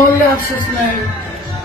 মরলে আফসোস নাই।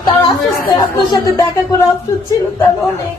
তার আফসোস নেই, আপনার সাথে দেখা করে আফসোস ছিল তার অনেক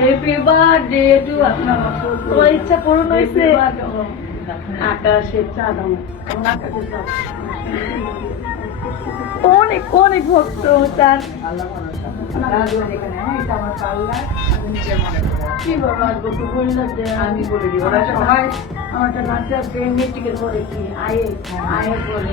হ্যাপি বার্থডে টু আপনার তোমার ইচ্ছা পূরণ হয়েছে? আকাশে চাঁদ অনেক অনেক ভক্ত তার। কি বাবা যে আমি বলে দিই ওরা সবাই আমার বাচ্চা আছে মেট্রিকের পরে কি? আয়ে আয়ে পরে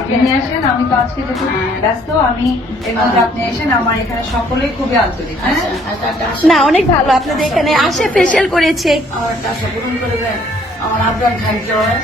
এখানে আসেন আমি তো আজকে তো খুব ব্যস্ত আমি এর মধ্যে আপনি এসেন আমার এখানে সকলেই খুবই আন্তরিক হ্যাঁ? আচ্ছা না অনেক ভালো আপনাদের এখানে আসে ফেসিয়াল করেছে। আমার একটা আশা পূরণ করে দেন। আমার আবদার খাইতে হয়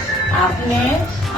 আপনি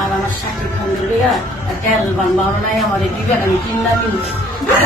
আর আমার সাকিব খান লইয়া একটা অ্যালবাম বানায় আমার আমি কিনা কিনবো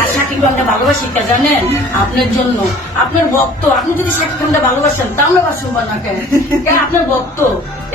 আর সাকিব ভালোবাসি জানেন? আপনার জন্য। আপনার ভক্ত, আপনি যদি সাকিব ভালোবাসেন, তা আমরা বাসবো না কেন? কেন আপনার ভক্ত?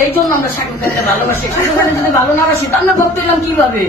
এই জন্য আমরা সাকিব খানকে ভালোবাসি। সাকিব যদি ভালো না বাসি, তা আমরা ভক্ত এলাম কীভাবে?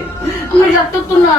আমরা ডাক্তার তো না।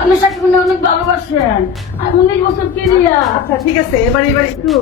আপনি সাকিব খানকে অনেক ভালোবাসেন। আর উনিশ বছর কেরিয়া আচ্ছা ঠিক আছে, এবার এবার একটু